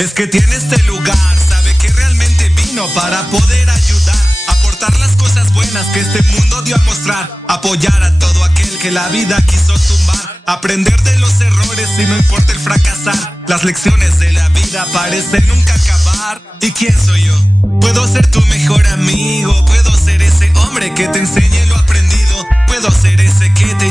es que tiene este lugar. Sabe que realmente vino para poder ayudar aportar las cosas buenas que este mundo dio a mostrar, apoyar a todo aquel que la vida quiso tumbar, aprender de los errores y no importa el fracasar. Las lecciones de la vida parecen nunca acabar. ¿Y quién soy yo? Puedo ser tu mejor amigo, puedo ser ese hombre que te enseñe lo aprendido, puedo ser ese que te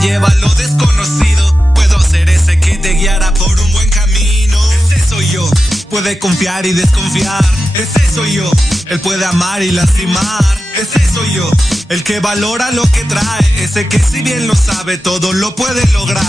lleva a lo desconocido, puedo ser ese que te guiará por un buen camino. Ese soy yo. Puede confiar y desconfiar, ese soy yo. Él puede amar y lastimar, ese soy yo. El que valora lo que trae, ese que si bien lo sabe todo lo puede lograr,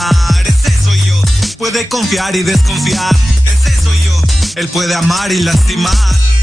ese soy yo. Puede confiar y desconfiar, ese soy yo. Él puede amar y lastimar,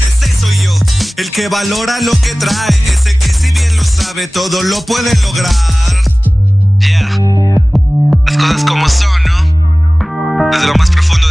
ese soy yo. El que valora lo que trae, ese que si bien lo sabe todo lo puede lograr. Yeah. Las cosas como son, ¿no? Desde lo más profundo.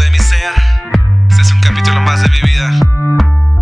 Capítulo más de mi vida.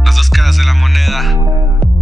Las dos caras de la moneda.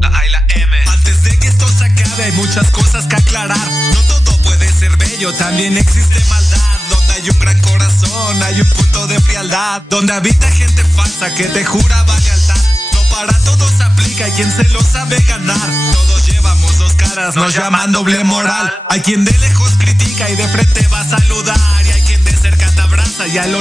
La A y la M. Antes de que esto se acabe, hay muchas cosas que aclarar. No todo puede ser bello, también existe maldad. Donde hay un gran corazón, hay un punto de frialdad. Donde habita gente falsa que te jura lealtad. No para todos aplica, hay quien se lo sabe ganar. Todos llevamos dos caras, nos llaman doble moral. Hay quien de lejos critica y de frente va a saludar. Y hay quien de cerca te abraza y a lo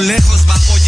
lejos va a apoyar.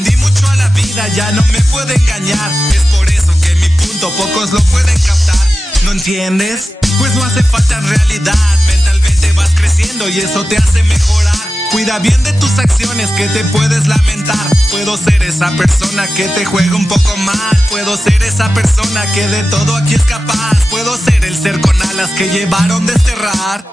Aprendí mucho a la vida, ya no me puede engañar. Es por eso que mi punto pocos lo pueden captar. ¿No entiendes? Pues no hace falta realidad. Mentalmente vas creciendo y eso te hace mejorar. Cuida bien de tus acciones que te puedes lamentar. Puedo ser esa persona que te juega un poco mal. Puedo ser esa persona que de todo aquí es capaz. Puedo ser el ser con alas que llevaron desterrar.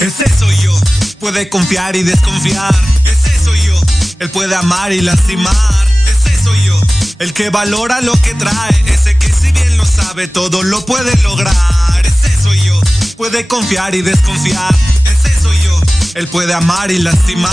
Ese soy yo. Puede confiar y desconfiar. Ese soy yo. Él puede amar y lastimar. El que valora lo que trae. Ese que si bien lo sabe todo lo puede lograr. Ese soy yo. Puede confiar y desconfiar. Ese soy yo. Él puede amar y lastimar.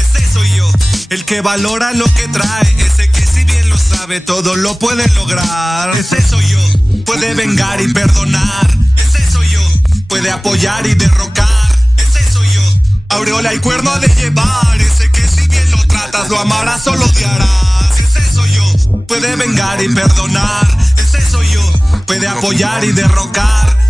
Ese soy yo. El que valora lo que trae. Ese que si bien lo sabe todo lo puede lograr. Ese soy yo. Puede vengar y perdonar. Ese soy yo. Puede apoyar y derrocar. Ese soy yo. Aureola y cuerno de llevar. Ese que si bien lo tratas lo amarás o lo odiarás. Ese soy yo. Puede vengar y perdonar. Ese soy yo. Puede apoyar y derrocar.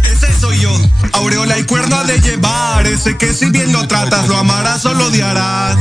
Ese soy yo. Aureola y cuerno de llevar. Ese que si bien lo tratas lo amarás o lo odiarás.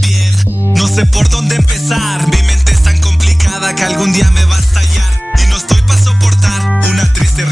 Bien, no sé por dónde empezar. Mi mente es tan complicada que algún día me va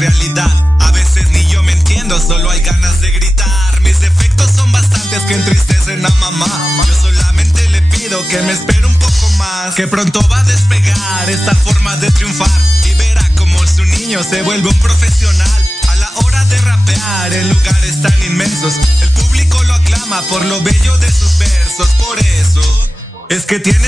A veces ni yo me entiendo, solo hay ganas de gritar. Mis defectos son bastantes que entristecen a mamá. Yo solamente le pido que me espere un poco más. Que pronto va a despegar esta forma de triunfar. Y verá como su niño se vuelve un profesional. A la hora de rapear en lugares tan inmensos, el público lo aclama por lo bello de sus versos. Por eso es que tiene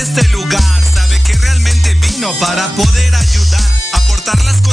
este lugar. Sabe que realmente vino para poder ayudar. Aportar las cosas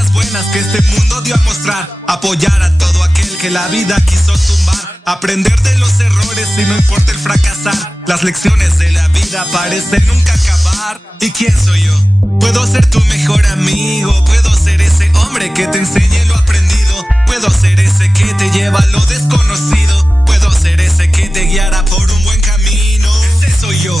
que este mundo dio a mostrar. Apoyar a todo aquel que la vida quiso tumbar. Aprender de los errores y no importa el fracasar. Las lecciones de la vida parecen nunca acabar. ¿Y quién soy yo? Puedo ser tu mejor amigo. Puedo ser ese hombre que te enseñe lo aprendido. Puedo ser ese que te lleva a lo desconocido. Puedo ser ese que te guiará por un buen camino. Ese soy yo.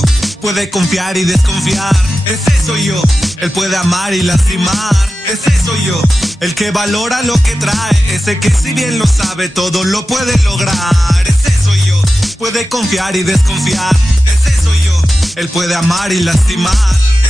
Puede confiar y desconfiar. Ese soy yo. Él puede amar y lastimar. Ese soy yo. El que valora lo que trae. Ese que si bien lo sabe todo lo puede lograr. Ese soy yo. Puede confiar y desconfiar. Ese soy yo. Él puede amar y lastimar.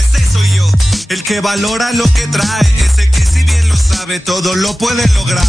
Ese soy yo. El que valora lo que trae. Ese que si bien lo sabe todo lo puede lograr.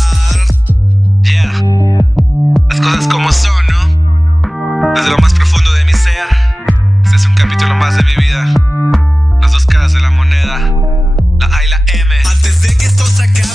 Yeah. Las cosas como son, ¿no? Desde lo más profundo de mi ser. Este es un capítulo más de mi vida.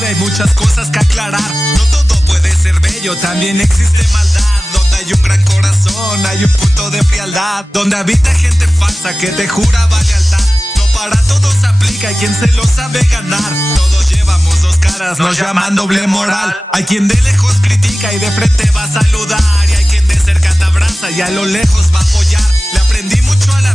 Hay muchas cosas que aclarar. No todo puede ser bello, también existe maldad. Donde hay un gran corazón, hay un punto de frialdad. Donde habita gente falsa que te jura lealtad. No para todos aplica, hay quien se lo sabe ganar. Todos llevamos dos caras, nos llaman doble moral. Hay quien de lejos critica y de frente va a saludar. Y hay quien de cerca te abraza y a lo lejos va a apoyar. Le aprendí mucho a la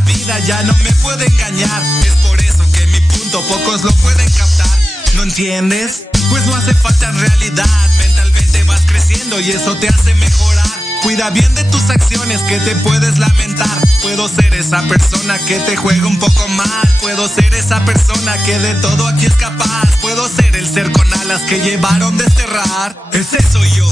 vida, ya no me puede engañar. Es por eso que mi punto pocos lo pueden captar. ¿No entiendes? Pues no hace falta realidad. Mentalmente vas creciendo y eso te hace mejorar. Cuida bien de tus acciones que te puedes lamentar. Puedo ser esa persona que te juega un poco mal. Puedo ser esa persona que de todo aquí es capaz. Puedo ser el ser con alas que llevaron desterrar. Ese soy yo.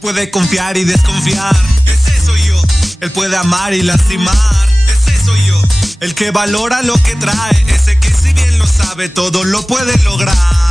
Puede confiar y desconfiar. Ese soy yo. Él puede amar y lastimar. Ese soy yo. El que valora lo que trae. Ese que si bien lo sabe todo lo puede lograr.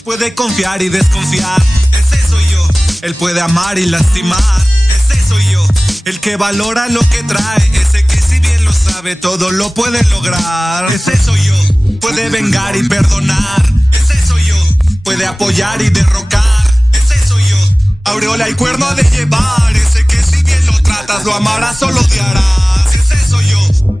Puede confiar y desconfiar. Ese soy yo. Él puede amar y lastimar. Ese soy yo. El que valora lo que trae. Ese que si bien lo sabe, todo lo puede lograr. Ese soy yo. Puede vengar y perdonar. Ese soy yo. Puede apoyar y derrocar. Ese soy yo. Aureola y cuerno de llevar. Ese que si bien lo tratas, lo amarás o lo odiarás. Ese soy yo.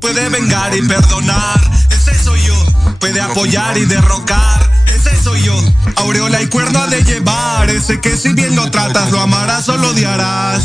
Puede vengar y perdonar. Ese soy yo. Puede apoyar y derrocar soy yo. Aureola y cuerno de llevar. Ese que si bien lo tratas, lo amarás o lo odiarás.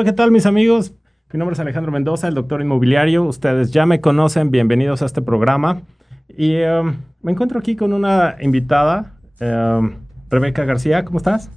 Hola, ¿qué tal mis amigos? Mi nombre es Alejandro Mendoza, el doctor inmobiliario. Ustedes ya me conocen, bienvenidos a este programa. Y em, me encuentro aquí con una invitada, em, Rebeca García, ¿cómo estás?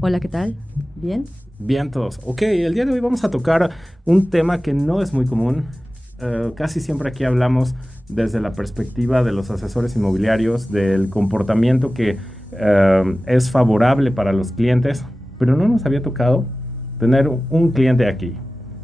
Hola, ¿qué tal? ¿Bien? Bien todos. Ok, el día de hoy vamos a tocar un tema que no es muy común. Eh, casi siempre aquí hablamos desde la perspectiva de los asesores inmobiliarios, del comportamiento que em, es favorable para los clientes, pero no nos había tocado tener un cliente aquí.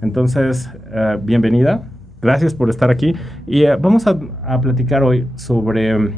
Entonces, eh, bienvenida, gracias por estar aquí y eh, vamos a, platicar hoy sobre mm,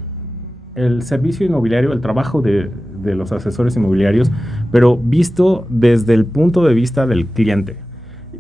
el servicio inmobiliario, el trabajo de, los asesores inmobiliarios, pero visto desde el punto de vista del cliente.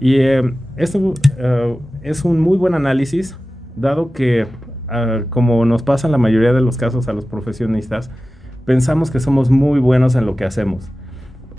Y eh, esto es un muy buen análisis, dado que, como nos pasa en la mayoría de los casos a los profesionistas, pensamos que somos muy buenos en lo que hacemos.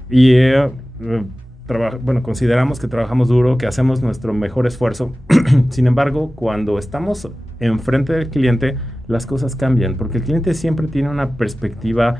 Y bueno, consideramos que trabajamos duro, que hacemos nuestro mejor esfuerzo. Sin embargo, cuando estamos enfrente del cliente, las cosas cambian, porque el cliente siempre tiene una perspectiva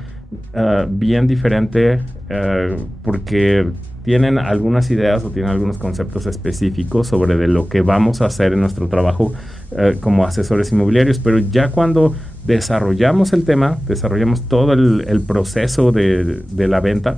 ah, bien diferente, ah, porque tienen algunas ideas o tienen algunos conceptos específicos sobre de lo que vamos a hacer en nuestro trabajo ah, como asesores inmobiliarios, pero ya cuando desarrollamos el tema, desarrollamos todo el, proceso de, de la venta,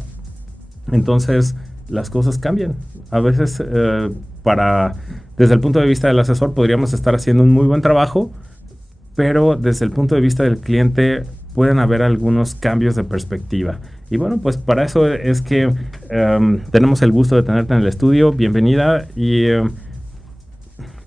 entonces las cosas cambian. A veces, eh, para, desde el punto de vista del asesor, podríamos estar haciendo un muy buen trabajo, pero desde el punto de vista del cliente pueden haber algunos cambios de perspectiva. Y bueno, pues para eso es que em, tenemos el gusto de tenerte en el estudio. Bienvenida y em,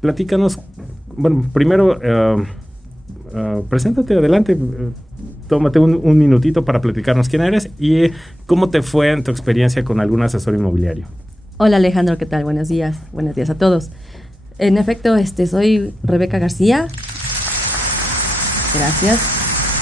platícanos, bueno, primero, eh, preséntate adelante tómate un, minutito para platicarnos quién eres y cómo te fue en tu experiencia con algún asesor inmobiliario. Hola Alejandro, ¿qué tal? Buenos días, buenos días a todos. En efecto, este, soy Rebeca García. Gracias.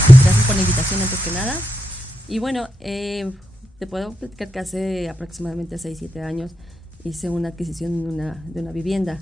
Gracias por la invitación antes que nada. Y bueno, eh, te puedo platicar que hace aproximadamente 6-7 años hice una adquisición de una, de una vivienda.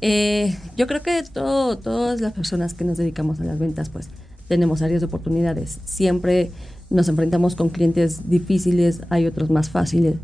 Eh, yo creo que todo, todas las personas que nos dedicamos a las ventas, pues tenemos áreas de oportunidades. Siempre nos enfrentamos con clientes difíciles, hay otros más fáciles,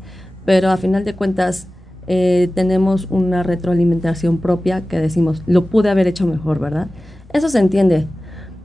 pero a final de cuentas eh, tenemos una retroalimentación propia que decimos, lo pude haber hecho mejor, ¿verdad? Eso se entiende.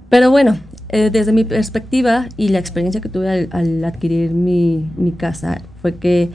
Pero bueno, eh, desde mi perspectiva y la experiencia que tuve al, adquirir mi, mi, casa fue que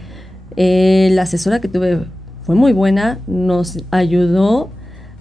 eh, la asesora que tuve fue muy buena, nos ayudó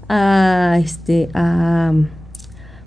a, este, a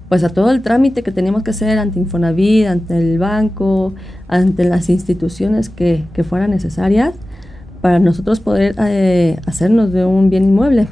pues a todo el trámite que teníamos que hacer ante Infonavit, ante el banco, ante las instituciones que, que fueran necesarias para nosotros poder eh, hacernos de un bien inmueble.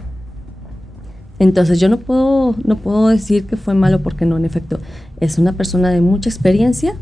Entonces yo no puedo, no puedo decir que fue malo porque no, en efecto, es una persona de mucha experiencia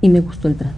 y me gustó el trato.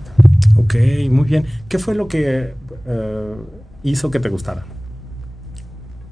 Ok, muy bien. ¿Qué fue lo que eh, hizo que te gustara?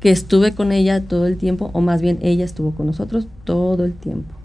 Que estuve con ella todo el tiempo, o más bien ella estuvo con nosotros todo el tiempo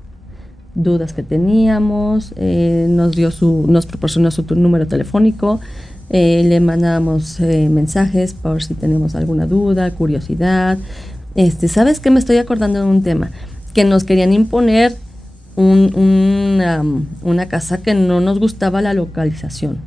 dudas que teníamos, eh, nos dio su, nos proporcionó su número telefónico, eh, le mandamos eh, mensajes por si tenemos alguna duda, curiosidad. Este, ¿sabes qué? Me estoy acordando de un tema que nos querían imponer una, casa que no nos gustaba la localización.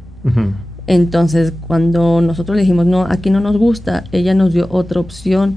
Entonces, cuando nosotros le dijimos, no, aquí no nos gusta, ella nos dio otra opción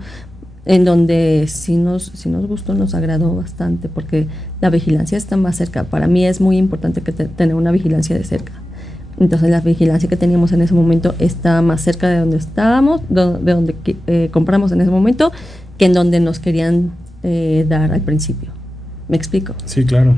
en donde sí nos, sí nos gustó, nos agradó bastante, porque la vigilancia está más cerca. Para mí es muy importante que tener una vigilancia de cerca. Entonces la vigilancia que teníamos en ese momento está más cerca de donde estábamos, de donde eh, compramos en ese momento, que en donde nos querían eh, dar al principio. ¿Me explico? Sí, claro.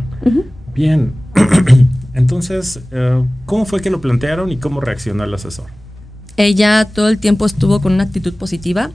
Bien. Entonces, eh, ¿cómo fue que lo plantearon y cómo reaccionó el asesor? Ella todo el tiempo estuvo con una actitud positiva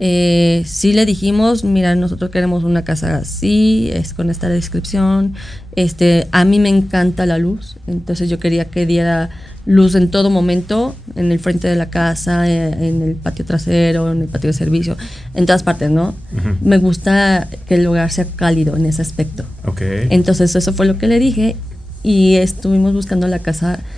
eh, sí le dijimos, mira, nosotros queremos una casa así, es con esta descripción. Este, a mí me encanta la luz, entonces yo quería que diera luz en todo momento, en el frente de la casa, eh, en el patio trasero, en el patio de servicio, en todas partes, ¿no? Me gusta que el lugar sea cálido en ese aspecto. Okay. Entonces eso fue lo que le dije y estuvimos buscando la casa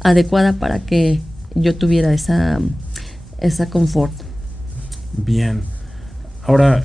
adecuada para que yo tuviera esa, esa confort. Bien. Ahora,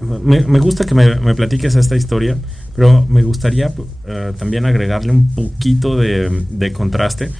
me, gusta que me, platiques esta historia, pero me gustaría eh, también agregarle un poquito de, contraste.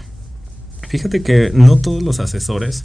Fíjate que no todos los asesores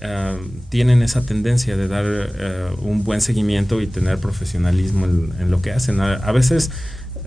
eh, tienen esa tendencia de dar eh, un buen seguimiento y tener profesionalismo en, lo que hacen. A, veces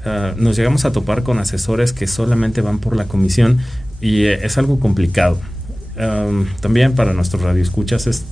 eh, nos llegamos a topar con asesores que solamente van por la comisión y es algo complicado. También para nuestros radioescuchas es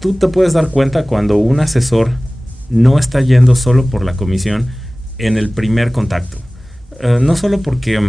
tú te puedes dar cuenta cuando un asesor no está yendo solo por la comisión en el primer contacto. no solo porque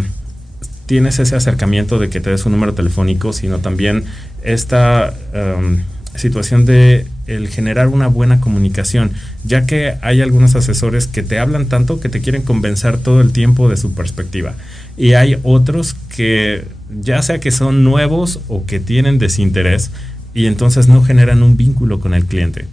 tienes ese acercamiento de que te des un número telefónico, sino también esta em, situación de el generar una buena comunicación, ya que hay algunos asesores que te hablan tanto que te quieren convencer todo el tiempo de su perspectiva. Y hay otros que ya sea que son nuevos o que tienen desinterés y entonces no generan un vínculo con el cliente.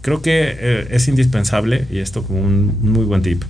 Creo que eh, es indispensable, y esto como un muy buen tip,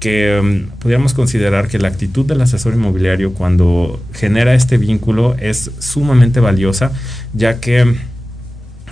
que um, considerar que la actitud del asesor inmobiliario cuando genera este vínculo es sumamente valiosa, ya que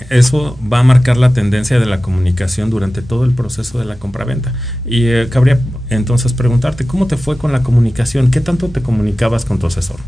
eso va a marcar la tendencia de la comunicación durante todo el proceso de la compraventa. Y eh, cabría entonces preguntarte, ¿cómo te fue con la comunicación? ¿Qué tanto te comunicabas con tu asesor?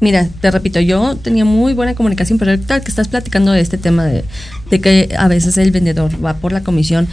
Mira, te repito, yo tenía muy buena comunicación, pero tal que estás platicando de este tema de, de que a veces el vendedor va por la comisión,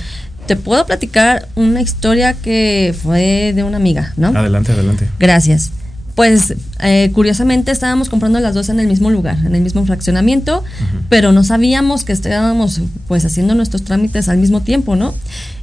te puedo platicar una historia que fue de una amiga, ¿no? Adelante, adelante. Gracias. Pues eh, curiosamente estábamos comprando las dos en el mismo lugar, en el mismo fraccionamiento, pero no sabíamos que estábamos pues haciendo nuestros trámites al mismo tiempo, ¿no?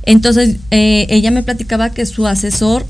Entonces eh, ella me platicaba que su asesor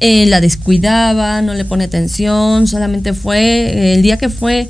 eh, la descuidaba, no le pone atención, solamente fue el día que fue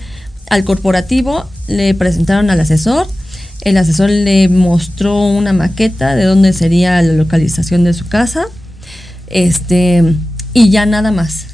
al corporativo le presentaron al asesor el asesor le mostró una maqueta de dónde sería la localización de su casa. Este, y ya nada más.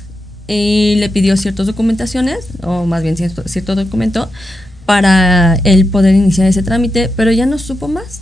Y le pidió ciertas documentaciones, o más bien cierto, cierto documento, para él poder iniciar ese trámite, pero ya no supo más.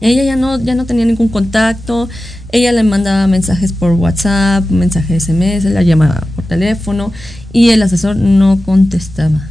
Ella ya no, ya no tenía ningún contacto, ella le mandaba mensajes por WhatsApp, mensajes SMS, la llamaba por teléfono y el asesor no contestaba.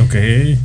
Ok.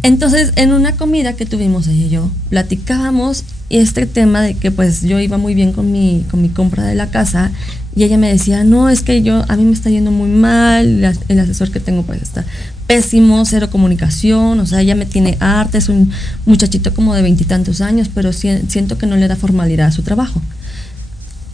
Entonces, en una comida que tuvimos ella y yo, platicábamos este tema de que pues yo iba muy bien con mi, con mi compra de la casa y ella me decía, no, es que yo, a mí me está yendo muy mal, el asesor que tengo pues está pésimo, cero comunicación, o sea, ella me tiene arte, es un muchachito como de veintitantos años, pero siento que no le da formalidad a su trabajo.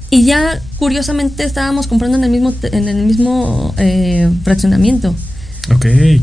Y ya curiosamente estábamos comprando en el mismo, en el mismo eh, fraccionamiento.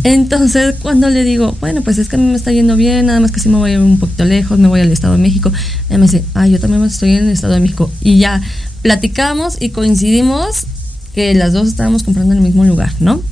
Entonces, cuando le digo, bueno, pues es que a mí me está yendo bien, nada más que si me voy un poquito lejos, me voy al Estado de México, ella me dice, ah, yo también estoy en el Estado de México. Y ya platicamos y coincidimos que las dos estábamos comprando en el mismo lugar, ¿no?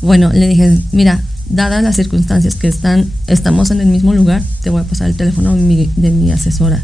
Bueno, le dije, mira, dadas las circunstancias que están, estamos en el mismo lugar, te voy a pasar el teléfono de mi, asesora.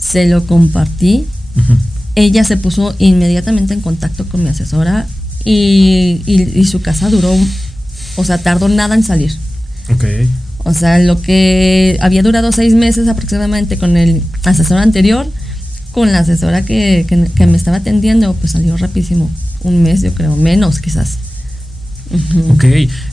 Se lo compartí. Ella se puso inmediatamente en contacto con mi asesora y, y su casa duró o sea, tardó nada en salir. Ok. O sea, lo que había durado seis meses aproximadamente con el asesor anterior, con la asesora que, me estaba atendiendo, pues salió rapidísimo. Un mes, yo creo, menos quizás. Ok,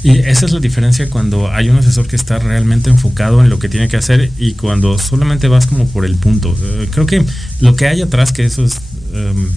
y esa es la diferencia cuando hay un asesor que está realmente enfocado en lo que tiene que hacer y cuando solamente vas como por el punto. Eh, creo que lo que hay atrás, que eso es... Em,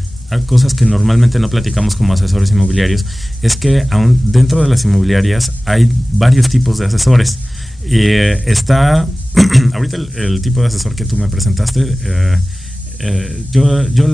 cosas que normalmente no platicamos como asesores inmobiliarios, es que aún dentro de las inmobiliarias hay varios tipos de asesores. Eh, está, ahorita el, tipo de asesor que tú me presentaste, eh, yo, yo,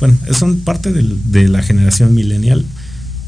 bueno, son parte de la generación millennial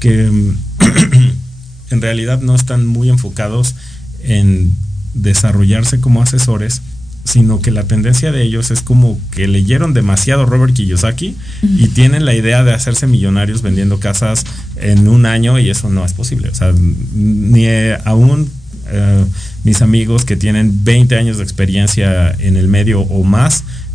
que en realidad no están muy enfocados en desarrollarse como asesores, sino que la tendencia de ellos es como que leyeron demasiado Robert Kiyosaki y tienen la idea de hacerse millonarios vendiendo casas en un año y eso no es posible. O sea, ni aún eh, mis amigos que tienen 20 años de experiencia en el medio o más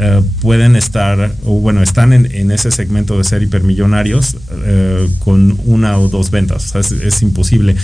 eh, pueden estar, o bueno, están en, ese segmento de ser hipermillonarios eh, con una o dos ventas. O sea, es, imposible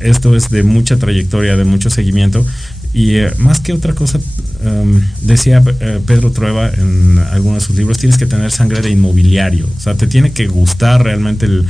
esto es de mucha trayectoria, de mucho seguimiento y eh, más que otra cosa, em, decía Pedro Trueba en algunos de sus libros, tienes que tener sangre de inmobiliario. O sea, te tiene que gustar realmente el,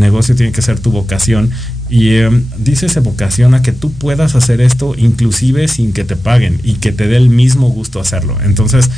negocio, tiene que ser tu vocación. Y em, dice esa vocación a que tú puedas hacer esto inclusive sin que te paguen y que te dé el mismo gusto hacerlo. Entonces,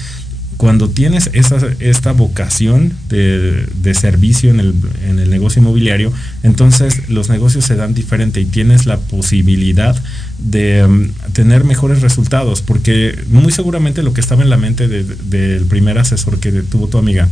cuando tienes esa, esta vocación de, servicio en el, en el, negocio inmobiliario, entonces los negocios se dan diferente y tienes la posibilidad de um, tener mejores resultados, porque muy seguramente lo que estaba en la mente del primer asesor que tuvo tu amiga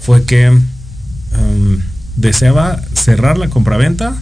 fue que um, deseaba cerrar la compraventa,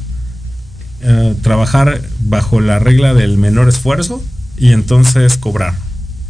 uh, trabajar bajo la regla del menor esfuerzo y entonces cobrar.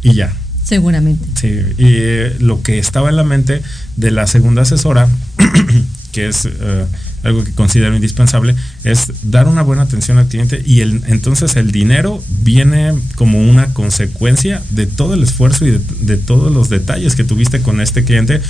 Y ya, Seguramente. Sí, y eh, lo que estaba en la mente de la segunda asesora, que es eh, algo que considero indispensable, es dar una buena atención al cliente y el, entonces el dinero viene como una consecuencia de todo el esfuerzo y de, todos los detalles que tuviste con este cliente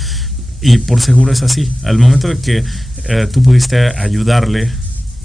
y por seguro es así. Al momento de que eh, tú pudiste ayudarle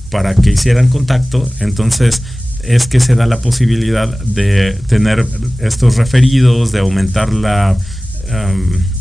para que hicieran contacto, entonces es que se da la posibilidad de tener estos referidos, de aumentar la,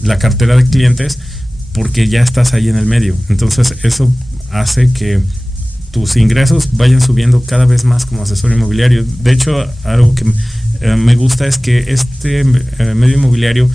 la cartera de clientes, porque ya estás ahí en el medio. Entonces eso hace que tus ingresos vayan subiendo cada vez más como asesor inmobiliario. De hecho, algo que eh, me gusta es que este eh, medio inmobiliario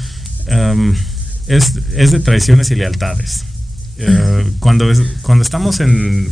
es, es, de traiciones y lealtades. Eh, cuando, cuando estamos en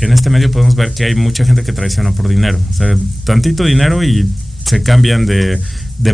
en este medio podemos ver que hay mucha gente que traiciona por dinero. O sea, tantito dinero y se cambian de,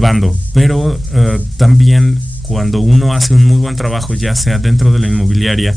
bando. Pero eh, también cuando uno hace un muy buen trabajo, ya sea dentro de la inmobiliaria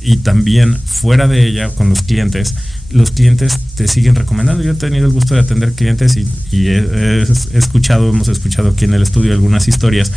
y también fuera de ella con los clientes, los clientes te siguen recomendando. Yo he tenido el gusto de atender clientes y, he, escuchado, hemos escuchado aquí en el estudio algunas historias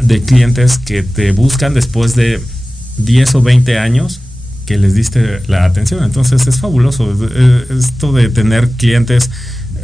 de clientes que te buscan después de 10 o 20 años que les diste la atención. Entonces es fabuloso esto de tener clientes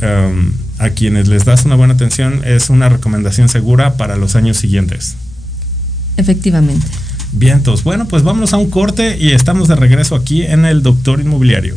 um, a quienes les das una buena atención es una recomendación segura para los años siguientes. Efectivamente. Vientos. Bueno, pues vámonos a un corte y estamos de regreso aquí en el Doctor Inmobiliario.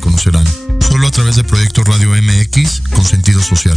Conocerán, solo a través de Proyecto Radio MX con sentido social.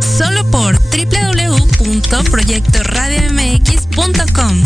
Solo por www.proyectoradiomx.com.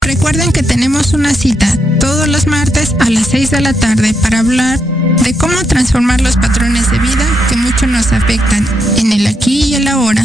Recuerden que tenemos una cita todos los martes a las 6 de la tarde para hablar de cómo transformar los patrones de vida que mucho nos afectan en el aquí y el ahora.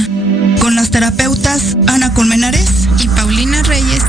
Con las terapeutas Ana Colmenares y Paulina Reyes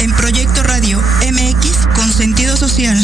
en Proyecto Radio MX con sentido social.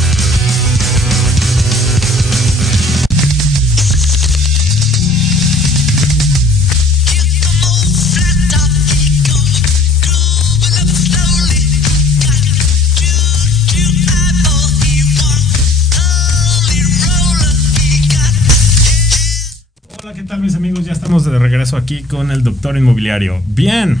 De regreso aquí con el doctor inmobiliario. Bien,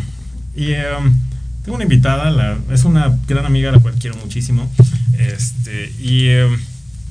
y em, tengo una invitada, es una gran amiga a la cual quiero muchísimo. Este, y em,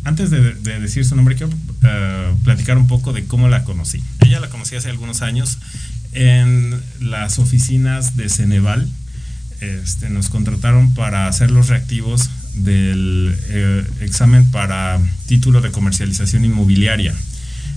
antes de, decir su nombre, quiero eh, platicar un poco de cómo la conocí. Ella la conocí hace algunos años en las oficinas de Ceneval. Este, nos contrataron para hacer los reactivos del eh, examen para título de comercialización inmobiliaria.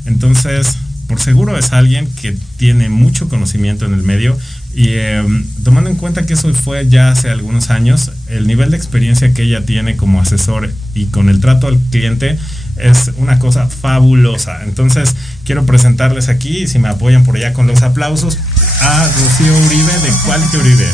Entonces, por seguro es alguien que tiene mucho conocimiento en el medio y em, tomando en cuenta que eso fue ya hace algunos años, el nivel de experiencia que ella tiene como asesor y con el trato al cliente es una cosa fabulosa. Entonces, quiero presentarles aquí, si me apoyan por allá con los aplausos, a Rocío Uribe de Quality Uribe.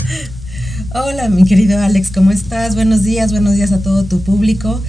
Hola, mi querido Alex, ¿cómo estás? Buenos días, buenos días a todo tu público.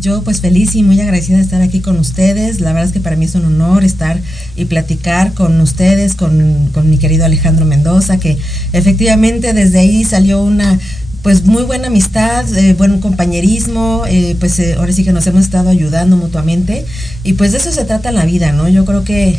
Yo pues feliz y muy agradecida de estar aquí con ustedes. La verdad es que para mí es un honor estar y platicar con ustedes, con, mi querido Alejandro Mendoza, que efectivamente desde ahí salió una pues muy buena amistad, eh, buen compañerismo, eh, pues eh, ahora sí que nos hemos estado ayudando mutuamente y pues de eso se trata la vida, ¿no? Yo creo que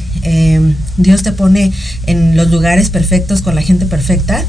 Dios te pone en los lugares perfectos con la gente perfecta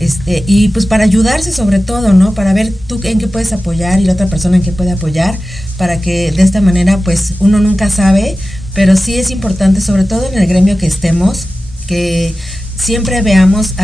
este, y pues para ayudarse sobre todo, ¿no? Para ver tú en qué puedes apoyar y la otra persona en qué puede apoyar, para que de esta manera pues uno nunca sabe, pero sí es importante, sobre todo en el gremio que estemos, que siempre veamos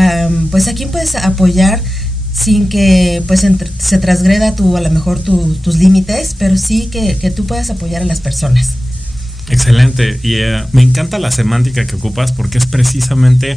pues a quién puedes apoyar sin que pues se transgreda tu, a lo mejor tus límites, pero sí que, que, tú puedas apoyar a las personas. Excelente, y eh, me encanta la semántica que ocupas porque es precisamente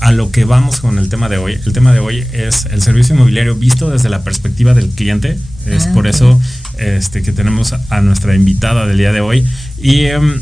a lo que vamos con el tema de hoy. El tema de hoy es el servicio inmobiliario visto desde la perspectiva del cliente. Es ah, por eso este, que tenemos a nuestra invitada del día de hoy. Y em,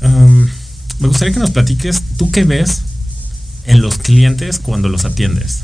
em, me gustaría que nos platiques, ¿tú qué ves en los clientes cuando los atiendes?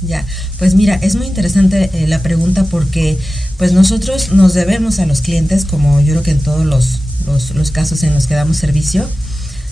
Ya, pues mira, es muy interesante eh, la pregunta porque pues nosotros nos debemos a los clientes, como yo creo que en todos los, los, los casos en los que damos servicio,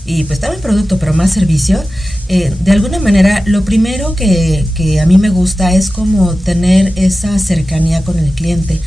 y pues también producto, pero más servicio, eh, de alguna manera lo primero que, que, a mí me gusta es como tener esa cercanía con el cliente.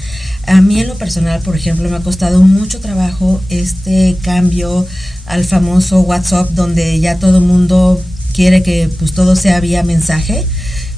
A mí en lo personal, por ejemplo, me ha costado mucho trabajo este cambio al famoso WhatsApp donde ya todo el mundo quiere que pues todo sea vía mensaje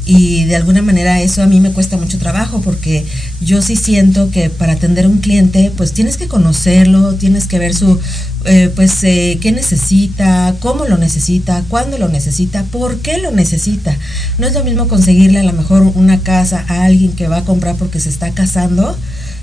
y de alguna manera eso a mí me cuesta mucho trabajo porque yo sí siento que para atender a un cliente pues tienes que conocerlo, tienes que ver su eh, pues eh, qué necesita, cómo lo necesita, cuándo lo necesita, por qué lo necesita. No es lo mismo conseguirle a lo mejor una casa a alguien que va a comprar porque se está casando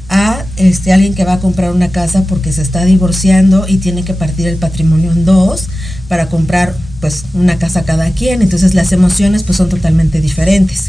a este alguien que va a comprar una casa porque se está divorciando y tiene que partir el patrimonio en dos para comprar pues una casa cada quien, entonces las emociones pues son totalmente diferentes.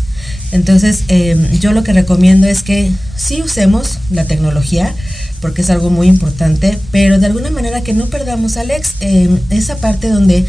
Entonces em, yo lo que recomiendo es que sí usemos la tecnología, porque es algo muy importante, pero de alguna manera que no perdamos, Alex, em, esa parte donde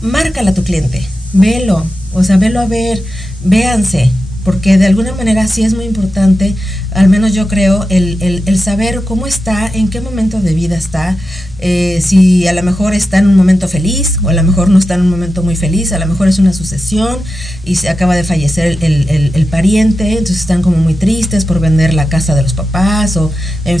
márcala a tu cliente, velo, o sea, velo a ver, véanse, porque de alguna manera sí es muy importante, al menos yo creo, el, el, saber cómo está, en qué momento de vida está, eh, si a lo mejor está en un momento feliz o a lo mejor no está en un momento muy feliz, a lo mejor es una sucesión y se acaba de fallecer el, el pariente, entonces están como muy tristes por vender la casa de los papás o en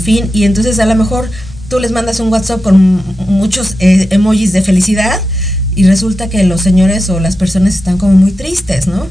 fin, y entonces a lo mejor tú les mandas un WhatsApp con muchos eh, emojis de felicidad y resulta que los señores o las personas están como muy tristes, ¿no?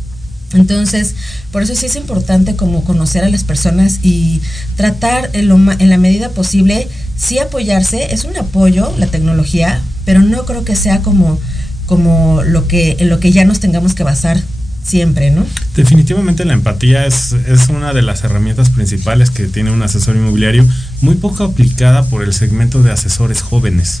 Entonces, por eso sí es importante como conocer a las personas y tratar en, en, la medida posible, sí apoyarse, es un apoyo la tecnología, pero no creo que sea como, como lo que, en lo que ya nos tengamos que basar siempre, ¿no? Definitivamente la empatía es, es una de las herramientas principales que tiene un asesor inmobiliario, muy poco aplicada por el segmento de asesores jóvenes.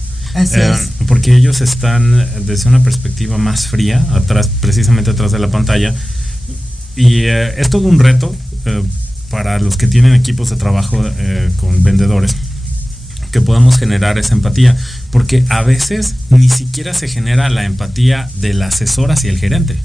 Así eh, es. Porque ellos están desde una perspectiva más fría, atrás, precisamente atrás de la pantalla, y eh, es todo un reto eh, para los que tienen equipos de trabajo eh, con vendedores que podamos generar esa empatía, porque a veces ni siquiera se genera la empatía del asesor hacia el gerente.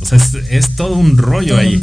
O sea, es, todo un rollo ahí.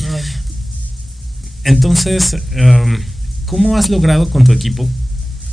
Entonces, em, ¿cómo has logrado con tu equipo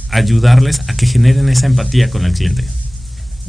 ayudarles a que generen esa empatía con el cliente?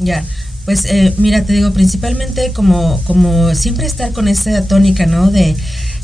Ya, pues eh, mira, te digo, principalmente como, como siempre estar con esa tónica, ¿no? De,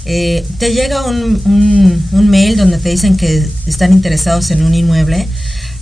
eh, te llega un, un, mail donde te dicen que están interesados en un inmueble,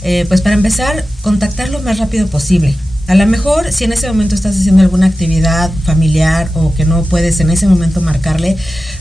eh, pues para empezar, contactar lo más rápido posible. A lo mejor si en ese momento estás haciendo alguna actividad familiar o que no puedes en ese momento marcarle,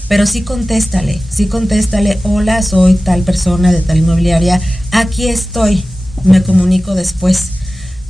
pero sí contéstale, sí contéstale, hola, soy tal persona de tal inmobiliaria, aquí estoy, me comunico después.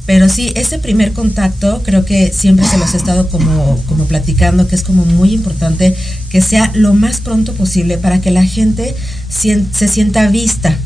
Pero sí, ese primer contacto creo que siempre se los he estado como, como platicando, que es como muy importante que sea lo más pronto posible para que la gente se sienta vista,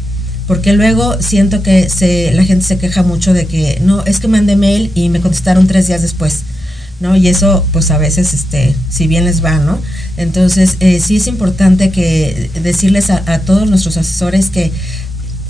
porque luego siento que la gente se queja mucho de que no, es que mandé mail y me contestaron tres días después. ¿no? Y eso, pues a veces, este, si bien les va, ¿no? Entonces, eh, sí es importante que decirles a, todos nuestros asesores que,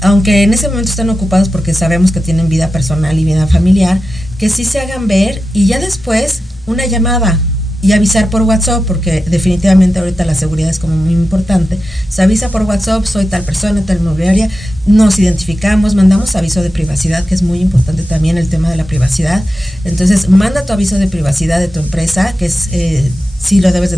aunque en ese momento están ocupados porque sabemos que tienen vida personal y vida familiar, que sí se hagan ver y ya después una llamada, y avisar por WhatsApp, porque definitivamente ahorita la seguridad es como muy importante. Se avisa por WhatsApp, soy tal persona, tal inmobiliaria, nos identificamos, mandamos aviso de privacidad, que es muy importante también el tema de la privacidad. Entonces, manda tu aviso de privacidad de tu empresa, que es, eh, sí lo debes de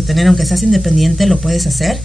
tener, aunque seas independiente, lo puedes hacer.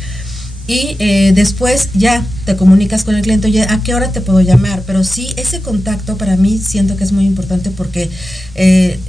Y eh, después ya te comunicas con el cliente, oye, ¿a qué hora te puedo llamar? Pero sí, ese contacto para mí siento que es muy importante porque... Eh,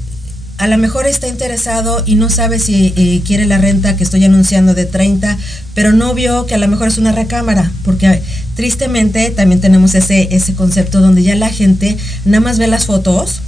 a lo mejor está interesado y no sabe si eh, quiere la renta que estoy anunciando de 30, pero no vio que a lo mejor es una recámara, porque tristemente también tenemos ese, ese concepto donde ya la gente nada más ve las fotos,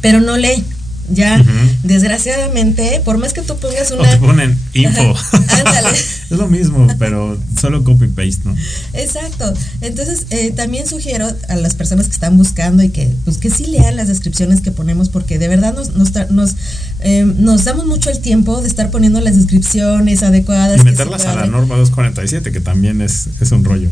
pero no lee. Ya, desgraciadamente, por más que tú pongas una. O te ponen info. Ándale. es lo mismo, pero solo copy paste, ¿no? Exacto. Entonces, eh, también sugiero a las personas que están buscando y que, pues, que sí lean las descripciones que ponemos, porque de verdad nos, nos, nos, eh, nos damos mucho el tiempo de estar poniendo las descripciones adecuadas. Y meterlas a la norma 247, que también es, es un rollo.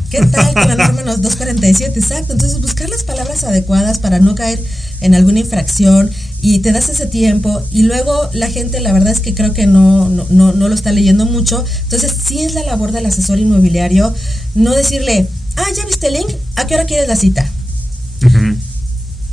¿Qué tal con la norma 247? Exacto. Entonces, buscar las palabras adecuadas para no caer en alguna infracción y te das ese tiempo y luego la gente la verdad es que creo que no, no, no, no, lo está leyendo mucho. Entonces sí es la labor del asesor inmobiliario no decirle, ah, ya viste el link, ¿a qué hora quieres la cita?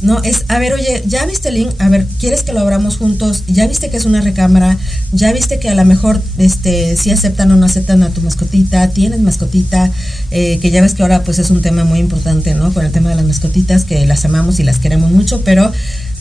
No, es, a ver, oye, ya viste el link, a ver, ¿quieres que lo abramos juntos? ¿Ya viste que es una recámara? ¿Ya viste que a lo mejor este, si aceptan o no aceptan a tu mascotita? ¿Tienes mascotita? Eh, que ya ves que ahora pues es un tema muy importante, ¿no? Con el tema de las mascotitas, que las amamos y las queremos mucho, pero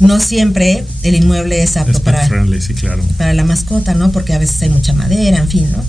no siempre el inmueble es apto para, para la mascota, ¿no? Porque a veces hay mucha madera, en fin, ¿no?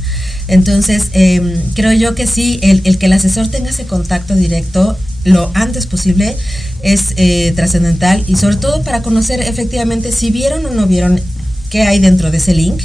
Entonces, em, creo yo que sí, el, el que el asesor tenga ese contacto directo lo antes posible es eh, trascendental y sobre todo para conocer efectivamente si vieron o no vieron qué hay dentro de ese link,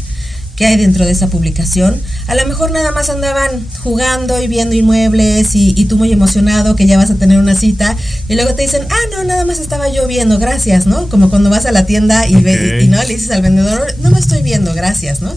qué hay dentro de esa publicación. A lo mejor nada más andaban jugando y viendo inmuebles y, tú muy emocionado que ya vas a tener una cita y luego te dicen, ah, no, nada más estaba yo viendo, gracias, ¿no? Como cuando vas a la tienda y, y, no le dices al vendedor, no me estoy viendo, gracias, ¿no?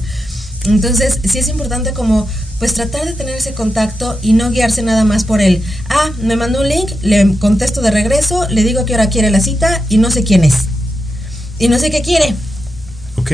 Entonces, sí es importante como pues tratar de tener ese contacto y no guiarse nada más por él. Ah, me mandó un link, le contesto de regreso, le digo que hora quiere la cita y no sé quién es. Y no sé qué quiere. Ok.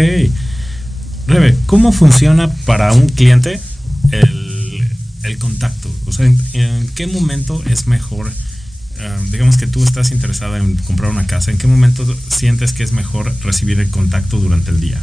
Rebe, ¿cómo funciona para un cliente el, el contacto? O sea, ¿en, qué momento es mejor? Uh, digamos que tú estás interesada en comprar una casa, ¿en qué momento sientes que es mejor recibir el contacto durante el día?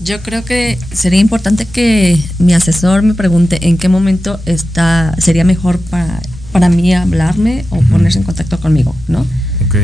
Yo creo que sería importante que mi asesor me pregunte en qué momento está sería mejor para, para mí hablarme o ponerse en contacto conmigo, ¿no? Ok.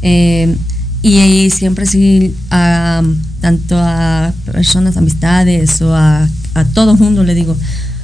Eh, y, siempre sí, a, tanto a personas, amistades o a, a todo mundo le digo,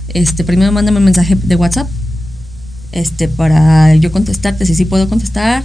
este, primero mándame un mensaje de WhatsApp, este, para yo contestarte, si sí puedo contestar,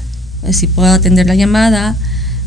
si puedo atender la llamada,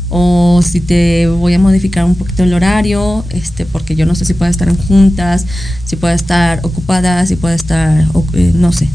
o si te voy a modificar un poquito el horario, este, porque yo no sé si puede estar en juntas, si puede estar ocupada, si puede estar, eh, no sé.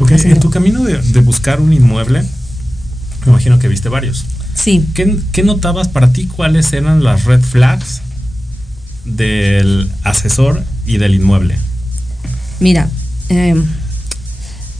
Ok, en tu camino de, buscar un inmueble, me imagino que viste varios. Sí. ¿Qué, notabas para ti? ¿Cuáles eran las red flags del asesor y del inmueble? Mira, em,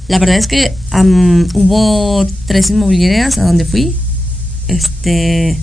la verdad es que hubo tres inmobiliarias a donde fui. Este,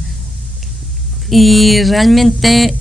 y realmente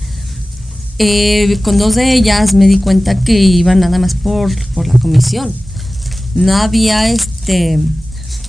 eh, con dos de ellas me di cuenta que iban nada más por, por la comisión. No había este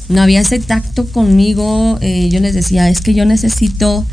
no había ese tacto conmigo. Eh, yo les decía, es que yo necesito.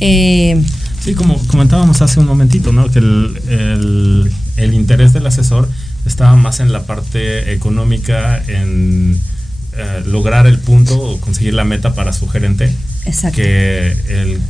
Eh, sí, como comentábamos hace un momentito, ¿no? Que el, el, interés del asesor estaba más en la parte económica, en lograr el punto o conseguir la meta para su gerente, Exacto. que el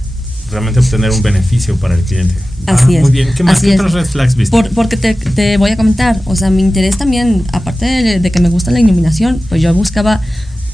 realmente obtener un beneficio para el cliente. Así ah, es. Muy bien. ¿Qué más? Así ¿Qué es. otros red flags viste? Por- porque te, te voy a comentar, o sea, mi interés también, aparte de, de que me gusta la iluminación, pues yo buscaba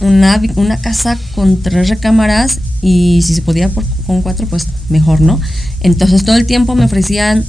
una, una casa con tres recámaras y si se podía por- con cuatro, pues mejor, ¿no? Entonces todo el tiempo me ofrecían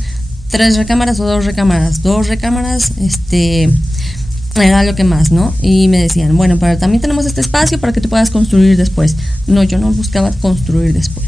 tres recámaras o dos recámaras, dos recámaras, este era lo que más, ¿no? Y me decían, bueno, pero también tenemos este espacio para que tú puedas construir después. No, yo no buscaba construir después.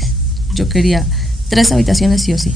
Yo quería tres habitaciones sí o sí.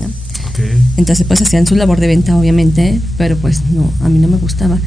¿no? Ok. Entonces pues hacían su labor de venta obviamente, pero pues no, a mí no me gustaba.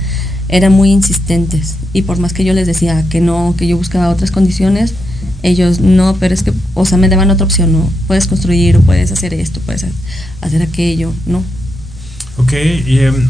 Eran muy insistentes y por más que yo les decía que no, que yo buscaba otras condiciones, ellos no, pero es que, o sea, me daban otra opción, no, puedes construir puedes hacer esto, puedes ha- hacer aquello, no. Ok, y em,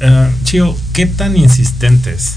eh, Chio, ¿qué tan insistentes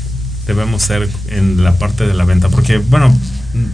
debemos ser en la parte de la venta? Porque, bueno,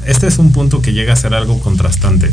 este es un punto que llega a ser algo contrastante.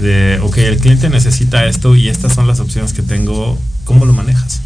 De, ok, el cliente necesita esto y estas son las opciones que tengo, ¿cómo lo manejas?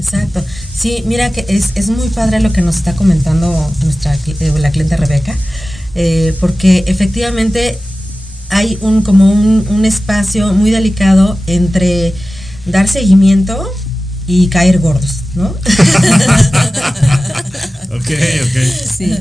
Exacto. Sí, mira que es, es muy padre lo que nos está comentando nuestra eh, la cliente Rebeca, eh, porque efectivamente hay un como un, un espacio muy delicado entre dar seguimiento y caer gordos, ¿no? Ok, ok. Sí.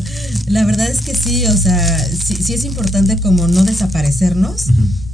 La verdad es que sí, o sea, sí, sí es importante como no desaparecernos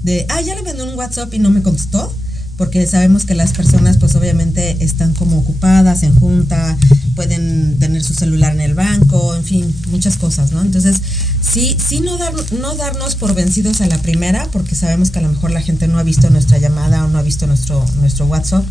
de, ah, ya le mandé un WhatsApp y no me contestó, porque sabemos que las personas pues obviamente están como ocupadas en junta, pueden tener su celular en el banco, en fin, muchas cosas, ¿no? Entonces, sí, sí no, dar, no darnos por vencidos a la primera, porque sabemos que a lo mejor la gente no ha visto nuestra llamada o no ha visto nuestro, nuestro WhatsApp,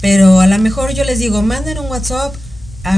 pero a lo mejor yo les digo, manden un WhatsApp,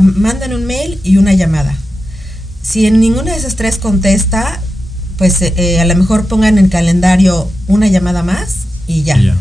manden un mail y una llamada. Si en ninguna de esas tres contesta, pues eh, eh, a lo mejor pongan en el calendario una llamada más y ya. Y ya.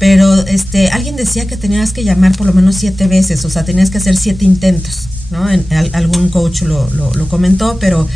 Pero este, alguien decía que tenías que llamar por lo menos siete veces, o sea, tenías que hacer siete intentos, ¿no? Algún coach lo, lo, comentó, pero,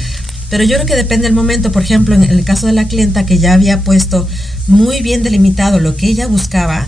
pero yo creo que depende del momento. Por ejemplo, en el caso de la clienta que ya había puesto muy bien delimitado lo que ella buscaba,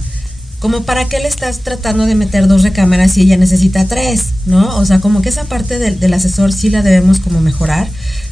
como para qué le estás tratando de meter dos recámaras si ella necesita tres, ¿no? O sea, como que esa parte del, del asesor sí la debemos como mejorar,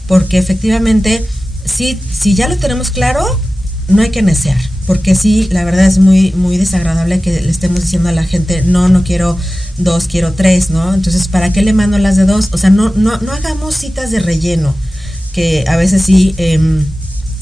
porque efectivamente, sí, si ya lo tenemos claro, no hay que necear, porque sí, la verdad es muy, muy desagradable que le estemos diciendo a la gente, no, no quiero dos, quiero tres, ¿no? Entonces, ¿para qué le mando las de dos? O sea, no, no, no hagamos citas de relleno, que a veces sí, em,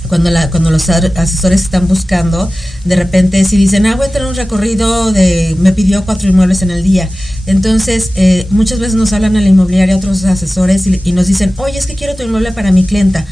cuando, la, cuando los asesores están buscando, de repente si dicen, ah, voy a tener un recorrido de, me pidió cuatro inmuebles en el día. Entonces, eh, muchas veces nos hablan a la inmobiliaria otros asesores y, y nos dicen, oye, es que quiero tu inmueble para mi clienta.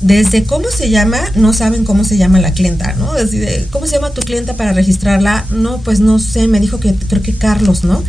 Desde cómo se llama, no saben cómo se llama la clienta, ¿no? ¿cómo se llama tu clienta para registrarla? No, pues no sé, me dijo que creo que Carlos, ¿no?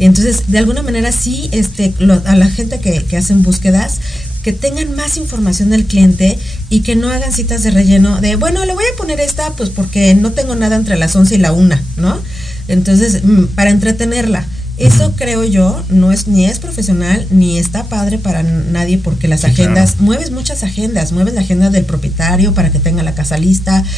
Entonces, de alguna manera sí, este, lo- a la gente que, que hacen búsquedas, que tengan más información del cliente y que no hagan citas de relleno de, bueno, le voy a poner esta, pues porque no tengo nada entre las 11 y la 1, ¿no? Entonces, mm, para entretenerla. Eso creo yo no es ni es profesional ni está padre para nadie porque las Sí, agendas, claro. mueves muchas agendas, mueves la agenda del propietario para que tenga la casa lista,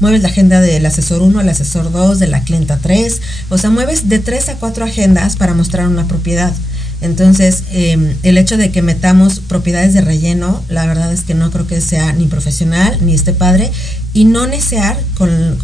mueves la agenda del asesor 1 al asesor 2, de la clienta 3, o sea, mueves de 3 a 4 agendas para mostrar una propiedad. Entonces, eh, el hecho de que metamos propiedades de relleno, la verdad es que no creo que sea ni profesional ni esté padre. Y no necear con,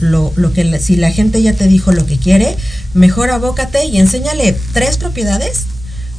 lo, que si la gente ya te dijo lo que quiere, mejor abócate y enséñale tres propiedades,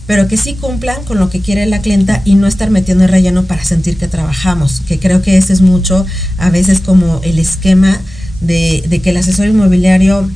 pero que sí cumplan con lo que quiere la clienta y no estar metiendo el relleno para sentir que trabajamos, que creo que ese es mucho, a veces como el esquema de que el asesor inmobiliario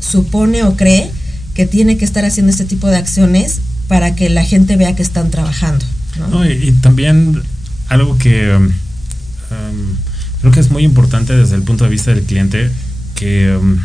supone o cree que tiene que estar haciendo este tipo de acciones para que la gente vea que están trabajando. ¿no? No, y, y también algo que um, um, creo que es muy importante desde el punto de vista del cliente, que um,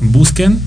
busquen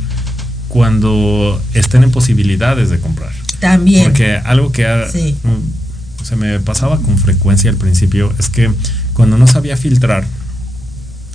cuando estén en posibilidades de comprar. También. Porque algo que ha- Sí. mm, se me pasaba con frecuencia al principio es que cuando no sabía filtrar,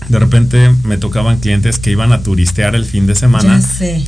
de repente me tocaban clientes que iban a turistear el fin de semana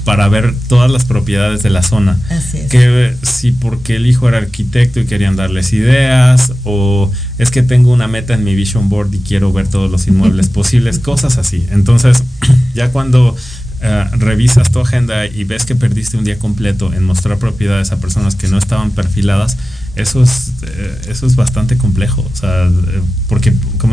para ver todas las propiedades de la zona. Así es. Que si porque el hijo era arquitecto y querían darles ideas, o es que tengo una meta en mi vision board y quiero ver todos los inmuebles posibles, cosas así. Entonces, ya cuando eh, revisas tu agenda y ves que perdiste un día completo en mostrar propiedades a personas que no estaban perfiladas, eso es, eh, eso es bastante complejo. O sea, eh, porque como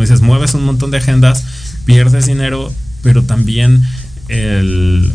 dices, mueves un montón de agendas pierdes dinero, pero también el,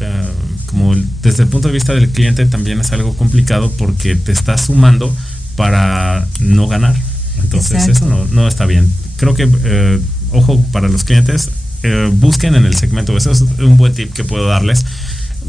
eh, como desde el punto de vista del cliente también es algo complicado porque te estás sumando para no ganar. Entonces eso no, no, está bien. Creo que, eh, ojo, para los clientes, eh, busquen en el segmento, eso es un buen tip que puedo darles,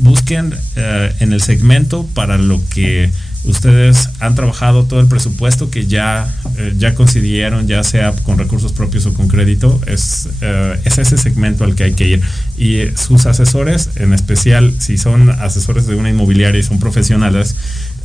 busquen en el segmento para lo que ustedes han trabajado todo el presupuesto que ya, eh, ya consiguieron, ya sea con recursos propios o con crédito, es, eh, es ese segmento al que hay que ir. Y sus asesores, en especial si son asesores de una inmobiliaria y son profesionales,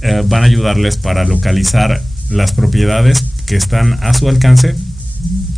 eh, van a ayudarles para localizar las propiedades que están a su alcance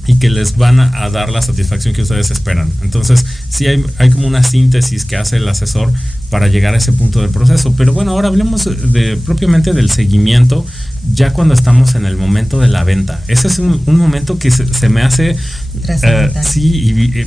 y que les van a, dar la satisfacción que ustedes esperan. Entonces, sí hay, hay, como una síntesis que hace el asesor para llegar a ese punto del proceso. Pero bueno, ahora hablemos de, propiamente del seguimiento ya cuando estamos en el momento de la venta. Ese es un, momento que se, me hace... Uh, sí, y,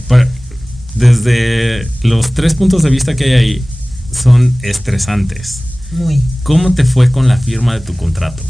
desde los tres puntos de vista que hay ahí son estresantes. Muy. ¿Cómo te fue con la firma de tu contrato?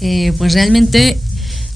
Eh, pues realmente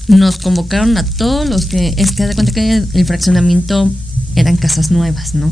nos convocaron a todos los que, es que de cuenta que el fraccionamiento eran casas nuevas, ¿no?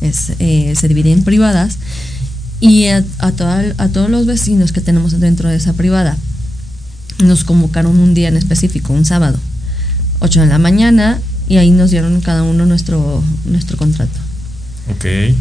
es, eh, se divide en privadas y a, a, a todos los vecinos que tenemos dentro de esa privada nos convocaron un día en específico, un sábado, 8 de la mañana, y ahí nos dieron cada uno nuestro, nuestro contrato. Ok.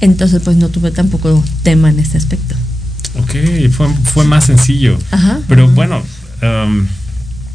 Entonces, pues no tuve tampoco tema en este aspecto. Ok, fue, fue más sencillo. Ajá. Pero bueno, um,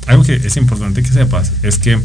algo que es importante que sepas es que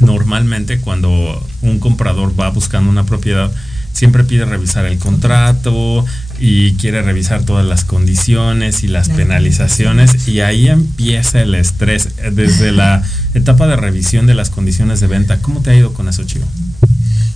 normalmente cuando un comprador va buscando una propiedad, siempre pide revisar el contrato y quiere revisar todas las condiciones y las penalizaciones y ahí empieza el estrés desde la etapa de revisión de las condiciones de venta. ¿Cómo te ha ido con eso, Chivo?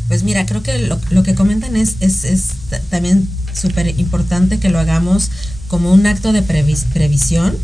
Pues mira, creo que lo, que comentan es, es, es también súper importante que lo hagamos como un acto de previsión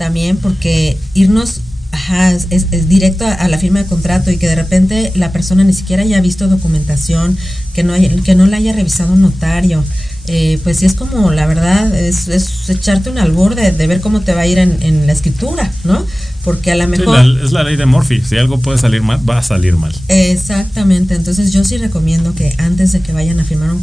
también porque irnos ajá, es, es, directo a, la firma de contrato y que de repente la persona ni siquiera haya visto documentación, que no, haya, que no la haya revisado un notario. Eh, pues sí es como, la verdad, es, es echarte un albor de, ver cómo te va a ir en, la escritura, ¿no? Porque a lo mejor... es la ley de Murphy, si algo puede salir mal, va a salir mal. Exactamente, entonces yo sí recomiendo que antes de que vayan a firmar un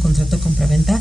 contrato compra-venta,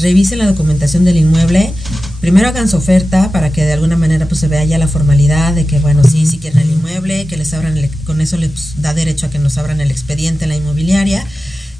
revisen la documentación del inmueble, primero hagan su oferta para que de alguna manera pues se vea ya la formalidad de que bueno, sí, si quieren el inmueble, que les abran, con eso les da derecho a que nos abran el expediente en la inmobiliaria,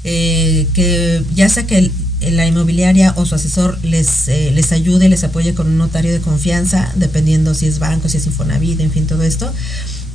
eh, que ya sea que la inmobiliaria o su asesor les, eh, les ayude, les apoye con un notario de confianza, dependiendo si es banco, si es Infonavit, en fin, todo esto.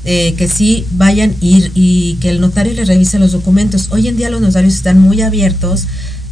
Eh, que sí vayan ir y que el notario les revise los documentos. Hoy en día los notarios están muy abiertos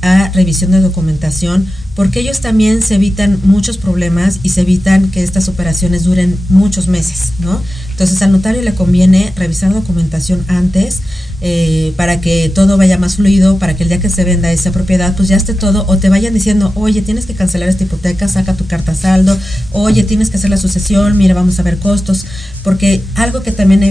a revisión de documentación, porque ellos también se evitan muchos problemas y se evitan que estas operaciones duren muchos meses, ¿no? Entonces al notario le conviene revisar documentación antes eh, para que todo vaya más fluido, para que el día que se venda esa propiedad, pues ya esté todo, o te vayan diciendo, oye, tienes que cancelar esta hipoteca, saca tu carta saldo, oye, tienes que hacer la sucesión, mira, vamos a ver costos, porque algo que también he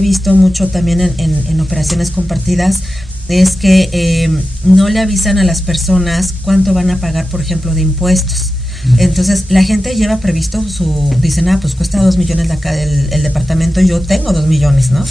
visto mucho también en, en operaciones compartidas, es que eh, no le avisan a las personas cuánto van a pagar, por ejemplo, de impuestos. Entonces, la gente lleva previsto su, dicen, ah, pues cuesta dos millones el, el departamento, yo tengo dos millones, ¿no?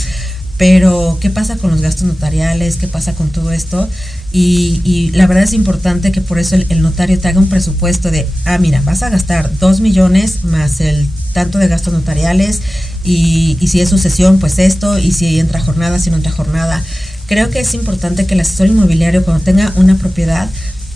Pero, ¿qué pasa con los gastos notariales? ¿Qué pasa con todo esto? Y, y la verdad es importante que por eso el, notario te haga un presupuesto de, ah, mira, vas a gastar dos millones más el tanto de gastos notariales y, y si es sucesión, pues esto, y si entra jornada, si no entra jornada. Creo que es importante que el asesor inmobiliario cuando tenga una propiedad,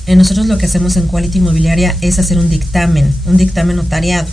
eh, nosotros lo que hacemos en Quality Inmobiliaria es hacer un dictamen, un dictamen notariado.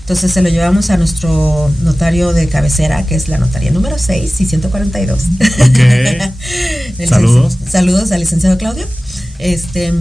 Entonces se lo llevamos a nuestro notario de cabecera, que es la notaría número 6 y 142. saludos. Saludos al licenciado Claudio. Este,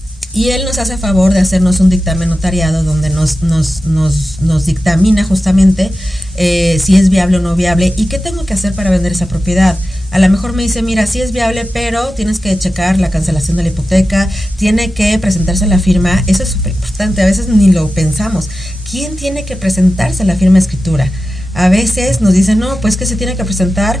y él nos hace favor de hacernos un dictamen notariado donde nos, nos, nos, nos dictamina justamente eh, si es viable o no viable y qué tengo que hacer para vender esa propiedad. A lo mejor me dice, mira, sí es viable, pero tienes que checar la cancelación de la hipoteca, tiene que presentarse la firma, eso es súper importante, a veces ni lo pensamos. ¿Quién tiene que presentarse la firma escritura? A veces nos dicen, no, pues que se tiene que presentar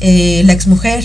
eh, la exmujer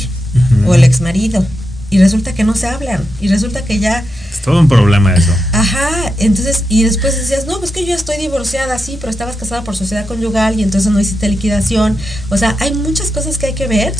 o el exmarido y resulta que no se hablan y resulta que ya es todo un problema eso. Ajá entonces y después decías no pues que yo estoy divorciada sí pero estabas casada por sociedad conyugal y entonces no hiciste liquidación o sea hay muchas cosas que hay que ver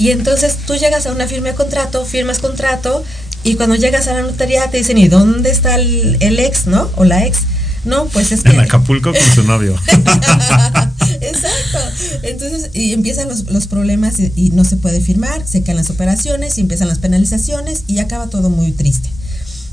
Y entonces tú llegas a una firma de contrato, firmas contrato, y cuando llegas a la notaría te dicen, ¿y dónde está el, el ex, no? O la ex. No, pues es que... En Acapulco con su novio. Exacto. Entonces, y empiezan los, los problemas y, y, no se puede firmar, se caen las operaciones y empiezan las penalizaciones y acaba todo muy triste.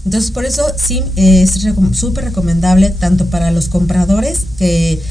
Entonces, por eso sí es súper recomendable tanto para los compradores que,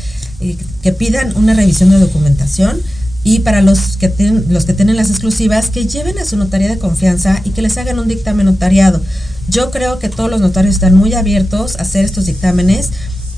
eh, que pidan una revisión de documentación y para los que, tienen, los que tienen las exclusivas que lleven a su notaría de confianza y que les hagan un dictamen notariado. Yo creo que todos los notarios están muy abiertos a hacer estos dictámenes.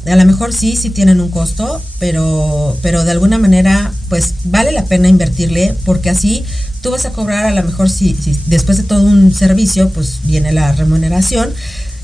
A lo mejor sí, sí tienen un costo, pero, pero de alguna manera, pues vale la pena invertirle, porque así tú vas a cobrar a lo mejor si, si después de todo un servicio, pues viene la remuneración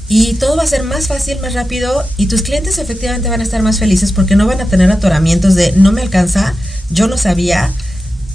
y todo va a ser más fácil, más rápido y tus clientes efectivamente van a estar más felices porque no van a tener atoramientos de no me alcanza, yo no sabía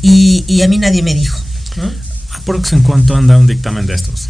y, y a mí nadie me dijo. ¿Aprox en cuánto anda un dictamen de estos?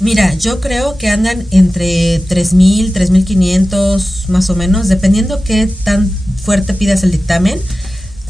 Mira, yo creo que andan entre 3.000, 3.500 más o menos, dependiendo qué tan fuerte pidas el dictamen.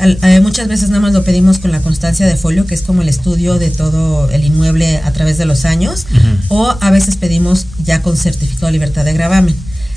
Al, eh, muchas veces nada más lo pedimos con la constancia de folio, que es como el estudio de todo el inmueble a través de los años, uh -huh. o a veces pedimos ya con certificado de libertad de gravamen.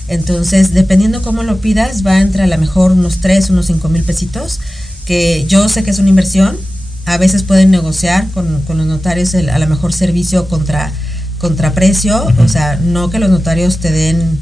Entonces, dependiendo cómo lo pidas, va entre a lo mejor unos 3, unos 5 mil pesitos, que yo sé que es una inversión, a veces pueden negociar con, con los notarios el, a lo mejor servicio contra contraprecio, uh -huh. o sea, no que los notarios te den,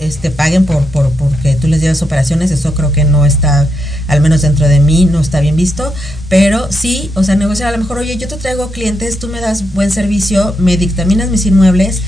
este, paguen por, por, porque tú les llevas operaciones, eso creo que no está, al menos dentro de mí, no está bien visto, pero sí, o sea, negociar a lo mejor, oye, yo te traigo clientes, tú me das buen servicio, me dictaminas mis inmuebles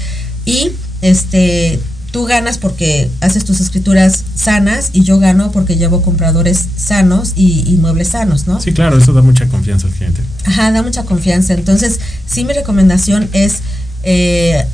y, este, tú ganas porque haces tus escrituras sanas y yo gano porque llevo compradores sanos y, y muebles sanos, ¿no? Sí, claro, eso da mucha confianza al cliente. Ajá, da mucha confianza. Entonces, sí, mi recomendación es eh,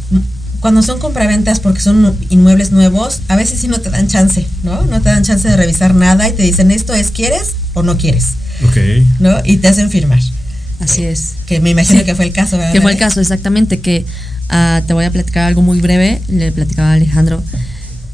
cuando son compraventas porque son inmuebles nuevos, a veces sí no te dan chance, ¿no? No te dan chance de revisar nada y te dicen esto es quieres o no quieres. Ok. ¿No? Y te hacen firmar. Así es. Que me imagino sí, que fue el caso, ¿verdad? Que fue el caso, exactamente, que uh, te voy a platicar algo muy breve, le platicaba a Alejandro,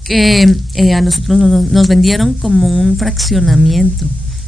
que eh, a nosotros nos, nos, vendieron como un fraccionamiento,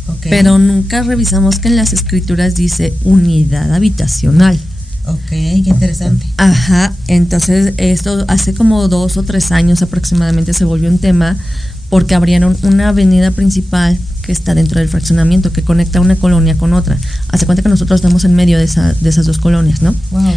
okay. pero nunca revisamos que en las escrituras dice unidad habitacional. Ok, qué interesante. Ajá, entonces esto hace como dos o tres años aproximadamente se volvió un tema porque abrieron una avenida principal que está dentro del fraccionamiento, que conecta una colonia con otra. Hace cuenta que nosotros estamos en medio de, esa, de esas dos colonias, ¿no? Wow.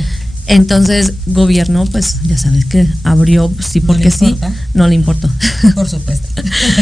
Entonces, gobierno, pues ya sabes que abrió, sí, porque no sí, no le importó. Por supuesto.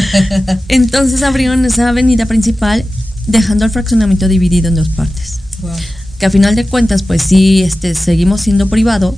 Entonces abrieron esa avenida principal, dejando el fraccionamiento dividido en dos partes. Wow que a final de cuentas pues sí este seguimos siendo privado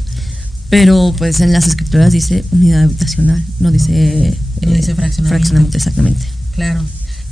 pero pues en las escrituras dice unidad habitacional no dice, no dice fraccionamiento. fraccionamiento exactamente claro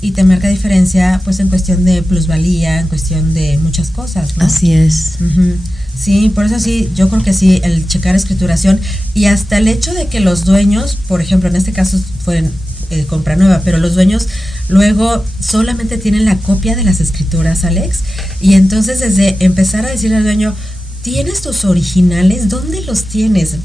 y te marca diferencia pues en cuestión de plusvalía en cuestión de muchas cosas ¿no? así es uh -huh. sí por eso sí yo creo que sí el checar escrituración y hasta el hecho de que los dueños por ejemplo en este caso fue eh, compra nueva, pero los dueños luego solamente tienen la copia de las escrituras, Alex, y entonces desde empezar a decirle al dueño, ¿tienes tus originales? ¿Dónde los tienes?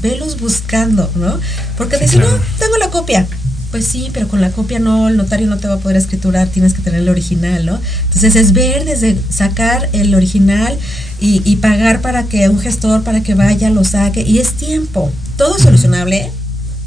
Velos buscando, ¿no? Porque sí, dice, claro. no, tengo la copia. Pues sí, pero con la copia no, el notario no te va a poder escriturar, tienes que tener el original, ¿no? Entonces es ver desde sacar el original y, y pagar para que un gestor, para que vaya, lo saque, y es tiempo. Todo es solucionable,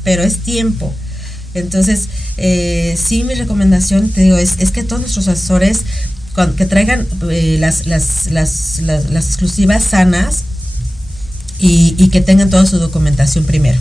pero es tiempo. Entonces, eh, sí, mi recomendación, te digo, es, que todos nuestros asesores que traigan eh, las, las, las, exclusivas sanas y, que tengan toda su documentación primero.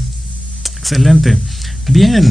Excelente. Bien.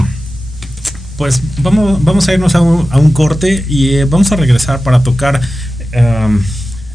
Pues vamos, a irnos a un, corte y eh, vamos a regresar para tocar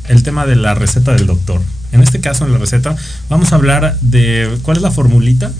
el tema de la receta del doctor. En este caso, en la receta, vamos a hablar de cuál es la formulita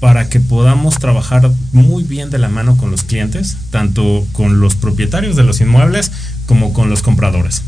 para que podamos trabajar muy bien de la mano con los clientes, tanto con los propietarios de los inmuebles como con los compradores.